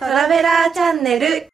トラベラーチャンネル。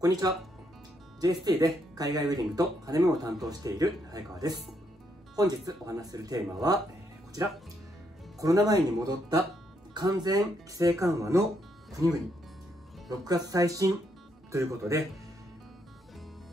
こんにちは。JST で海外ウェディングとハネムーンを担当している早川です。本日お話しするテーマは、えーこちら。コロナ前に戻った完全規制緩和の国々。6月最新ということで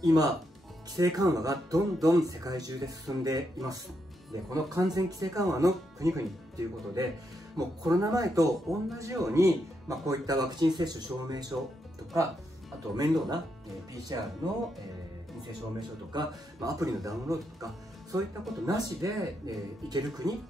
今規制緩和がどんどん世界中で進んでいます。この完全規制緩和の国々ということでもうコロナ前と同じように、まあ、こういったワクチン接種証明書とかあと面倒な、えー PCR の、えー陰性証明書とか、まあ、アプリのダウンロードとかそういったことなしで、えー行ける国。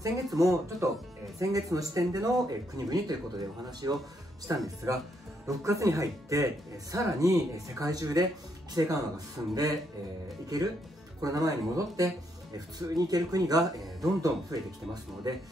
先月もちょっと、えー先月の時点での、えー国々ということでお話をしたんですが6月に入って、えーさらに、世界中で規制緩和が進んで、えー行ける。コロナ前に戻って、普通に行ける国が、どんどん増えてきてますので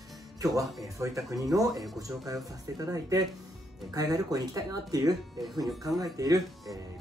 今日は、そういった国の、ご紹介をさせていただいて海外旅行に行きたいなっていうふうに考えている、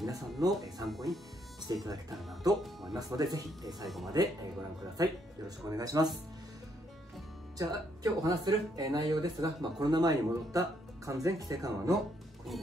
皆さんの参考にしていただけたらなと思いますのでぜひ最後までご覧ください。よろしくお願いします。じゃあ今日お話する内容ですが、まあ、コロナ前に戻った完全規制緩和の国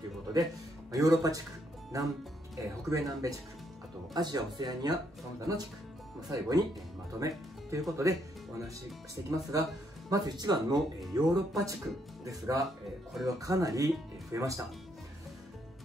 ということでヨーロッパ地区南、え北米南米地区あとアジアオセアニアその他の地区。最後にまとめということでお話ししていきますがまず一番のヨーロッパ地区ですがこれはかなり増えました。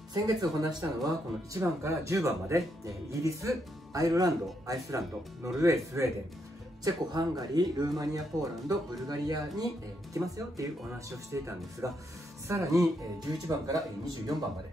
先月お話したのはこの1番から10番までイギリスアイルランドアイスランドノルウェースウェーデンチェコハンガリールーマニアポーランドブルガリアに行きますよっていうお話をしていたんですがさらに11番から24番まで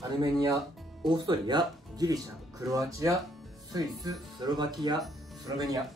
アルメニアオーストリアギリシャクロアチアスイススロバキアスロベニア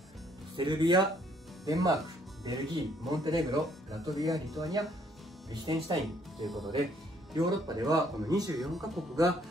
セルビアデンマークベルギーモンテネグロラトビアリトアニアリヒテンシュタインということでヨーロッパではこの24カ国が、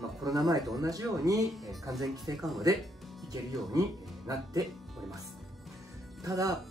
まあ、コロナ前と同じように、完全規制緩和でいけるように、なっております。ただ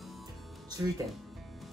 注意点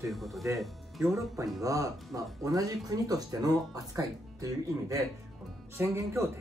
ということでヨーロッパには、まあ、同じ国としての扱いという意味でこの宣言協定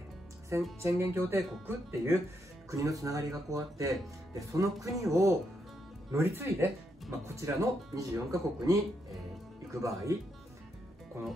宣言協定国っていう国のつながりがこうあってでその国を乗り継いで、まあ、こちらの24カ国に、えー行く場合この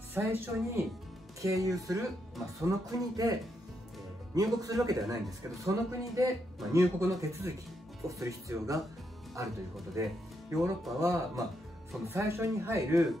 最初に経由する、まあ、その国で、えー入国するわけではないんですけどその国で、まあ、入国の手続きをする必要があるということでヨーロッパは、まあ、その最初に入る、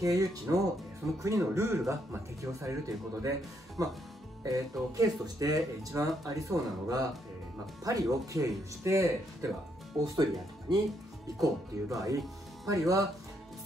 経由地のその国のルールが、ま、適用されるということで、まあえー、とケースとして一番ありそうなのが、えーまあ、パリを経由して例えばオーストリアとかに行こうっていう場合パリは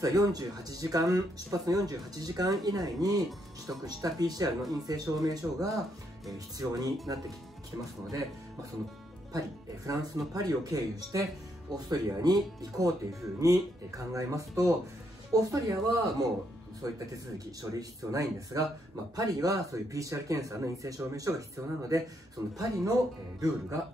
実は48時間出発の48時間以内に取得した PCR の陰性証明書が、えー必要になってきてますので、まあ、そのパリえーフランスのパリを経由してオーストリアに行こうというふうに考えますとオーストリアはもうそういった手続き書類必要ないんですが、まあ、パリはそういう PCR 検査の陰性証明書が必要なのでそのパリのえルールが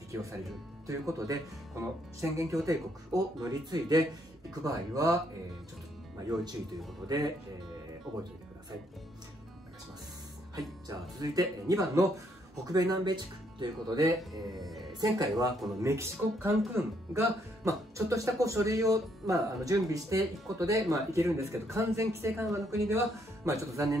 適用されるということでこの宣言協定国を乗り継いでいく場合は、えーちょっと、ま、要注意ということで、えー覚えておいてください。お願いします。はいじゃあ続いて2番の北米南米地区。ということで、えー前回はこのメキシコカンクーンが、まあ、ちょっとしたこう書類を、まあ、あの準備していくことで、まあ、いけるんですけど完全規制緩和の国では、まあ、ちょっと残念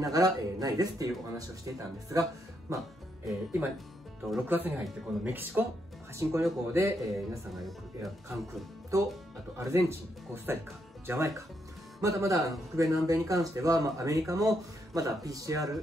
ながら、えーないですっていうお話をしていたんですが、まあえー今6月に入ってこのメキシコ新婚旅行で、えー皆さんがよく選ぶカンクーンとあとアルゼンチンコスタリカジャマイカまだまだ北米南米に関しては、まあ、アメリカもまだ PCR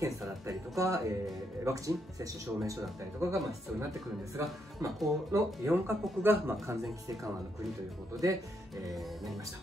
検査だったりとか、えーワクチン接種証明書だったりとかがまあ必要になってくるんですが、まあ、この4カ国がまあ完全規制緩和の国ということで、えーなりました。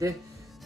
で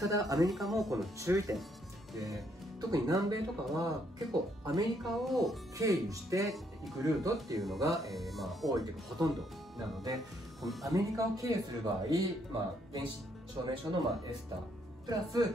ただアメリカもこの注意点。で特に南米とかは結構アメリカを経由していくルートっていうのが、えーまあ、多いというかほとんどなのでこのアメリカを経由する場合、まあ、電子証明書の、まあ、エスタープラス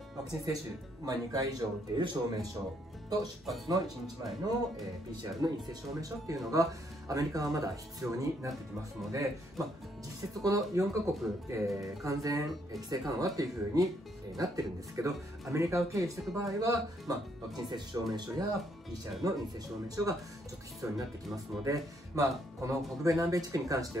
ワクチン接種、まあ、2回以上打っている証明書と出発の1日前の、えー PCR の陰性証明書っていうのがアメリカはまだ必要になってきますので、まあ、実質この4カ国、えー完全規制緩和っていうふうになってるんですけどアメリカを経由していく場合は、まあ、ワクチン接種証明書や PCR の陰性証明書がちょっと必要になってきますので、まあ、この北米南米地区に関して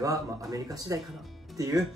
は、まあ、アメリカ次第かなっていう、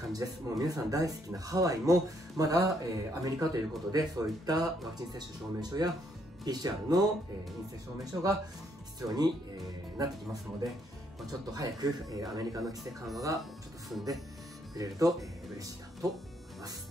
感じです。もう皆さん大好きなハワイもまだ、えーアメリカということでそういったワクチン接種証明書や PCR の、えー陰性証明書が必要に、えーなってきますので、まあちょっと早く、えーアメリカの規制緩和がちょっと進んでくれると、えー嬉しいなと思います、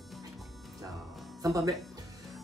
じゃあ3番目。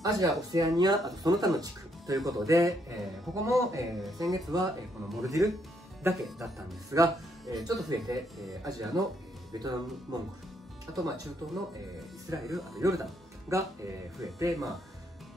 アジア・オセアニアあとその他の地区ということで、えーここも、えー先月は、えーこのモルディルだけだったんですが、えーちょっと増えて、えーアジアのえーベトナム、モンゴルあとまあ中東の、えーイスラエルあとヨルダンが、えー増えて、ま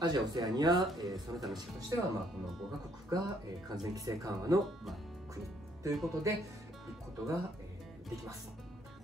あ、アジア・オセアニア、えーその他の地区としては、まあ、この5カ国が、えー完全規制緩和の、まあ、国ということで行くことが、えーできます。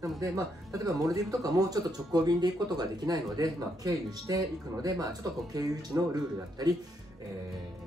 なので、まあ、例えばモルディブとかもちょっと直行便で行くことができないので、まあ、経由していくので、まあ、ちょっとこう経由地のルールだったり、えー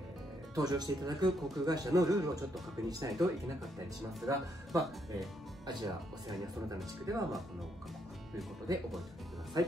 搭乗していただく航空会社のルールをちょっと確認しないといけなかったりしますが、まあえーアジア、オセアニアその他の地区では、まあ、この科目ということで覚えておいてください。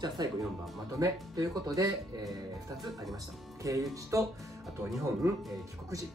じゃあ最後4番まとめ。ということで、え2つありました。経由地とあと日本、えー帰国時。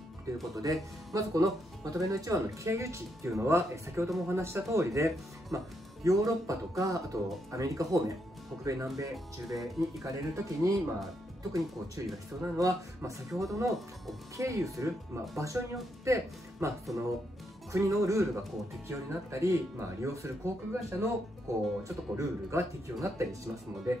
ということでまずこのまとめの1番の経由地っていうのは、えー先ほどもお話しした通りで、まあ、ヨーロッパとかあとアメリカ方面北米南米中米に行かれる時に、まあ、特にこう注意が必要なのは、まあ、先ほどのこう経由する、まあ、場所によって、まあ、その国のルールがこう適用になったり、まあ、利用する航空会社のこうちょっとこうルールが適用になったりしますので、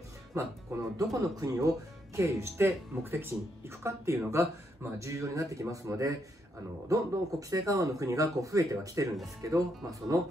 まあ、このどこの国を経由して目的地に行くかっていうのが、まあ、重要になってきますのであのどんどんこう規制緩和の国がこう増えてはきてるんですけど、まあ、その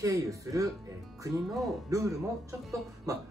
経由する、え国のルールもちょっと、ま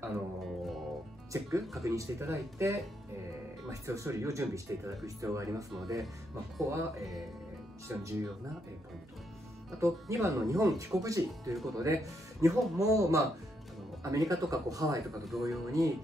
あのチェック確認していただいて、えーまあ、必要処理を準備していただく必要がありますので、まあ、ここは、えー非常に重要な、ポイントあと2番の日本帰国時ということで日本も、まあ、アメリカとかこうハワイとかと同様に、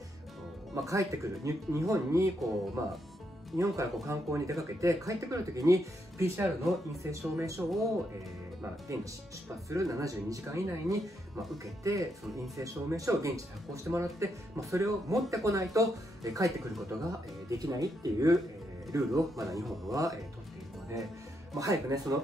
まあ、帰ってくる日本にこう、まあ、日本からこう観光に出かけて帰ってくるときに PCR の陰性証明書を、えーまあ、現地出発する72時間以内に、まあ、受けてその陰性証明書を現地で発行してもらって、まあ、それを持ってこないと、帰ってくることが、できないっていう、えールールをまだ日本は、えー取っているので、まあ、早くねその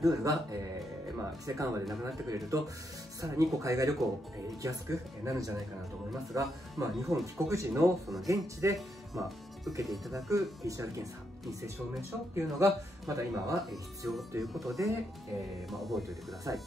ルールが、えーまあ、規制緩和でなくなってくれるとさらにこう海外旅行、えー行きやすくなるんじゃないかなと思いますが、まあ、日本帰国時のその現地で、まあ、受けていただく PCR 検査陰性証明書っていうのがまだ今はえー必要ということで、えーまあ、覚えておいてください。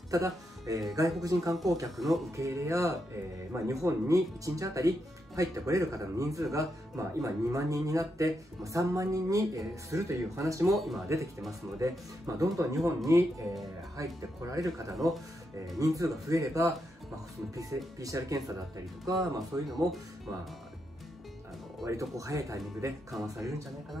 ただ、えー外国人観光客の受け入れや、えーまあ、日本に1日あたり入ってこれる方の人数が、まあ、今2万人になって、まあ、3万人に、えーするという話も今出てきてますので、まあ、どんどん日本に、えー入ってこられる方の、えー人数が増えれば、まあ、その PCR 検査だったりとか、まあ、そういうのも、まあ、あの割とこう早いタイミングで緩和されるんじゃないかな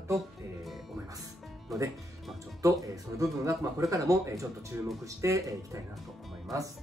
と、えー思いますので、まあ、ちょっと、えーその部分は、まあ、これからも、えーちょっと注目してい、えーいきたいなと思います。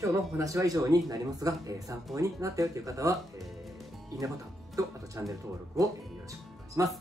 今日のお話は以上になりますが、えー参考になったよという方は、えーいいねボタンとあとチャンネル登録を、よろしくお願いします。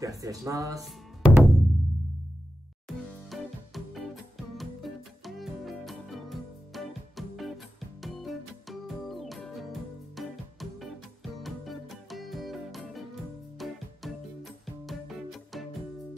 では失礼します。